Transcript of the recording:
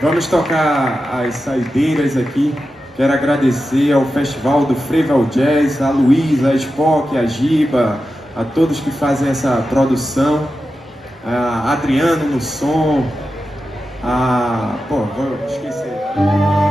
Vamos tocar as saideiras aqui. Quero agradecer ao Festival do Freval Jazz, a Luísa, a Spock, a Giba, a todos que fazem essa produção, a Adriano no som, a. Pô, vou esquecer.